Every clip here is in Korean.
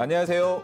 안녕하세요.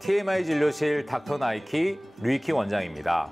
TMI 진료실 닥터 나이키 류이키 원장입니다.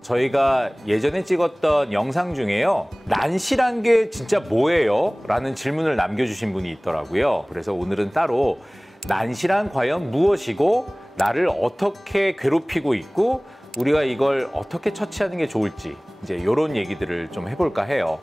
저희가 예전에 찍었던 영상 중에요. 난시란 게 진짜 뭐예요? 라는 질문을 남겨주신 분이 있더라고요. 그래서 오늘은 따로 난시란 과연 무엇이고 나를 어떻게 괴롭히고 있고 우리가 이걸 어떻게 처치하는 게 좋을지 이제 이런 얘기들을 좀 해볼까 해요.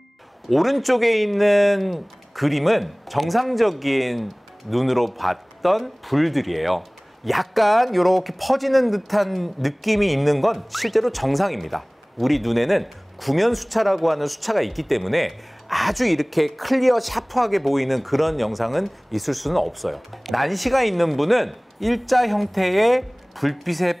오른쪽에 있는 그림은 정상적인 눈으로 봤던 불들이에요. 약간 이렇게 퍼지는 듯한 느낌이 있는 건 실제로 정상입니다. 우리 눈에는 구면 수차라고 하는 수차가 있기 때문에 아주 이렇게 클리어 샤프하게 보이는 그런 영상은 있을 수는 없어요. 난시가 있는 분은 일자 형태의 불빛의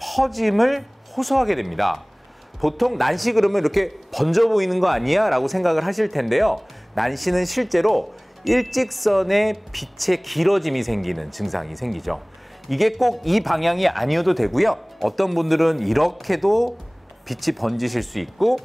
퍼짐을 호소하게 됩니다. 보통 난시 그러면 이렇게 번져 보이는 거 아니야? 라고 생각을 하실 텐데요. 난시는 실제로 일직선의 빛의 길어짐이 생기는 증상이 생기죠. 이게 꼭 이 방향이 아니어도 되고요. 어떤 분들은 이렇게도 빛이 번지실 수 있고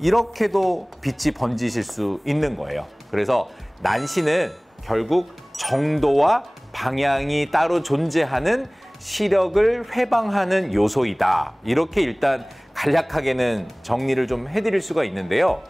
이렇게도 빛이 번지실 수 있는 거예요. 그래서 난시는 결국 정도와 방향이 따로 존재하는 시력을 회방하는 요소이다. 이렇게 일단 간략하게는 정리를 좀 해드릴 수가 있는데요.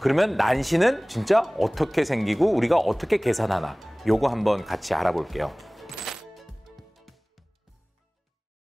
그러면 난시는 진짜 어떻게 생기고 우리가 어떻게 계산하나 요거 한번 같이 알아볼게요.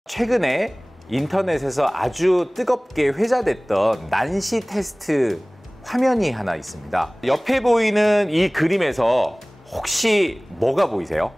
최근에 인터넷에서 아주 뜨겁게 회자됐던 난시 테스트 화면이 하나 있습니다. 옆에 보이는 이 그림에서 혹시 뭐가 보이세요?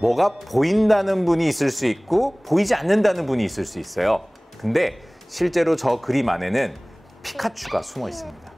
뭐가 보인다는 분이 있을 수 있고 보이지 않는다는 분이 있을 수 있어요. 근데 실제로 저 그림 안에는 피카츄가 숨어 있습니다.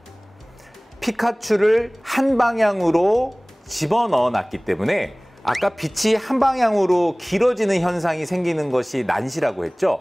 피카츄를 한 방향으로 집어넣어 놨기 때문에 아까 빛이 한 방향으로 길어지는 현상이 생기는 것이 난시라고 했죠.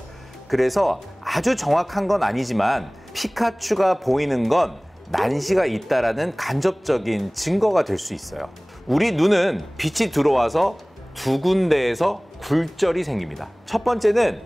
그래서 아주 정확한 건 아니지만 피카츄가 보이는 건 난시가 있다라는 간접적인 증거가 될 수 있어요. 우리 눈은 빛이 들어와서 두 군데에서 굴절이 생깁니다. 첫 번째는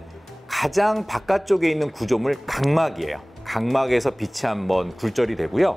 가장 바깥쪽에 있는 구조물 각막이에요. 각막에서 빛이 한번 굴절이 되고요.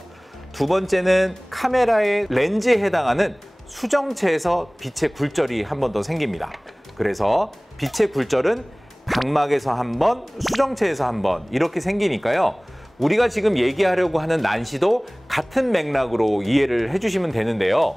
두 번째는 카메라의 렌즈에 해당하는 수정체에서 빛의 굴절이 한 번 더 생깁니다. 그래서 빛의 굴절은 각막에서 한 번, 수정체에서 한 번 이렇게 생기니까요. 우리가 지금 얘기하려고 하는 난시도 같은 맥락으로 이해를 해주시면 되는데요.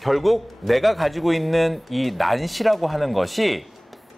결국 내가 가지고 있는 이 난시라고 하는 것이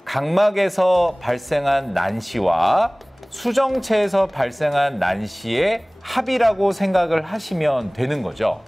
각막에서 발생한 난시와 수정체에서 발생한 난시의 합이라고 생각을 하시면 되는 거죠.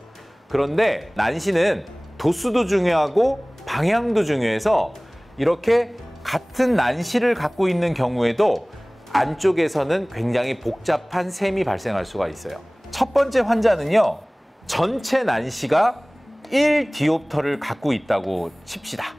그런데 난시는 도수도 중요하고 방향도 중요해서 이렇게 같은 난시를 갖고 있는 경우에도 안쪽에서는 굉장히 복잡한 셈이 발생할 수가 있어요. 첫 번째 환자는요, 전체 난시가 1디옵터를 갖고 있다고 칩시다.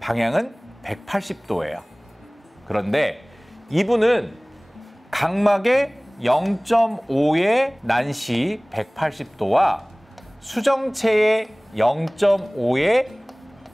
방향은 180도예요. 그런데 이분은 각막의 0.5의 난시 180도와 수정체의 0.5의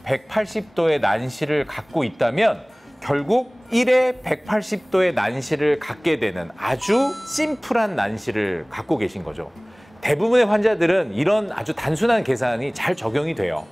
180도의 난시를 갖고 있다면 결국 1의 180도의 난시를 갖게 되는 아주 심플한 난시를 갖고 계신 거죠. 대부분의 환자들은 이런 아주 단순한 계산이 잘 적용이 돼요.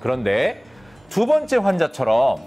그런데 두 번째 환자처럼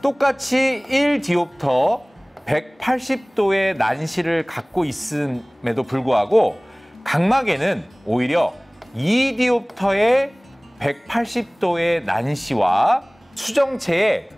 똑같이 1디옵터 180도의 난시를 갖고 있음에도 불구하고 각막에는 오히려 2디옵터의 180도의 난시와 수정체의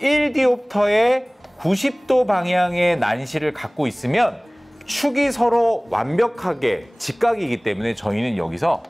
1디옵터의 90도 방향의 난시를 갖고 있으면 축이 서로 완벽하게 직각이기 때문에 저희는 여기서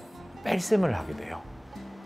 뺄셈을 하게 돼요.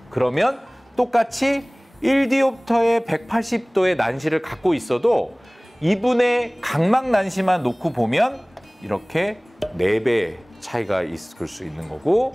그러면 똑같이 1디옵터의 180도의 난시를 갖고 있어도 이분의 각막 난시만 놓고 보면 이렇게 4배 차이가 있을 수 있는 거고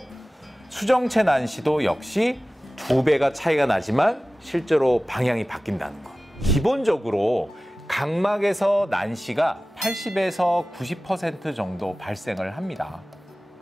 수정체 난시도 역시 2배가 차이가 나지만 실제로 방향이 바뀐다는 거. 기본적으로 각막에서 난시가 80에서 90% 정도 발생을 합니다.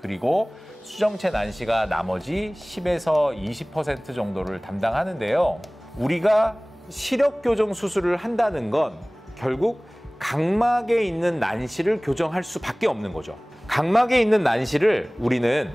그리고 수정체 난시가 나머지 10에서 20% 정도를 담당하는데요. 우리가 시력 교정 수술을 한다는 건 결국 각막에 있는 난시를 교정할 수밖에 없는 거죠. 각막에 있는 난시를 우리는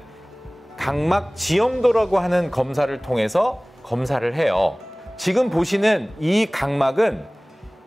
각막 지형도라고 하는 검사를 통해서 검사를 해요. 지금 보시는 이 각막은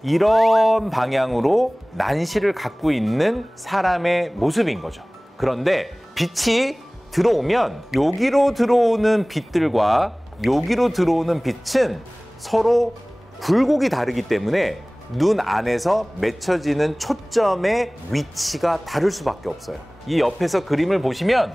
이런 방향으로 난시를 갖고 있는 사람의 모습인 거죠. 그런데 빛이 들어오면 여기로 들어오는 빛들과 여기로 들어오는 빛은 서로 굴곡이 다르기 때문에 눈 안에서 맺혀지는 초점의 위치가 다를 수밖에 없어요. 이 옆에서 그림을 보시면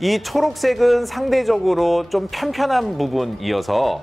이 초록색은 상대적으로 좀 편편한 부분이어서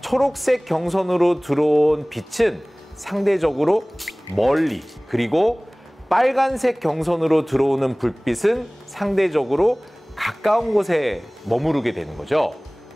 초록색 경선으로 들어온 빛은 상대적으로 멀리 그리고 빨간색 경선으로 들어오는 불빛은 상대적으로 가까운 곳에 머무르게 되는 거죠.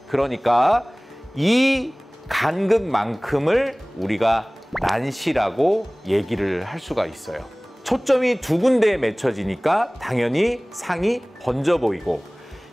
그러니까 이 간극만큼을 우리가 난시라고 얘기를 할 수가 있어요. 초점이 두 군데에 맺혀지니까 당연히 상이 번져 보이고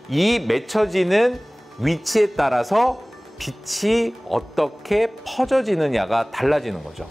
이 맺혀지는 위치에 따라서 빛이 어떻게 퍼져지느냐가 달라지는 거죠.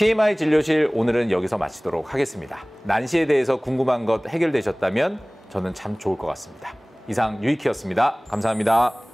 TMI 진료실 오늘은 여기서 마치도록 하겠습니다. 난시에 대해서 궁금한 것 해결되셨다면 저는 참 좋을 것 같습니다. 이상 유이키였습니다. 감사합니다.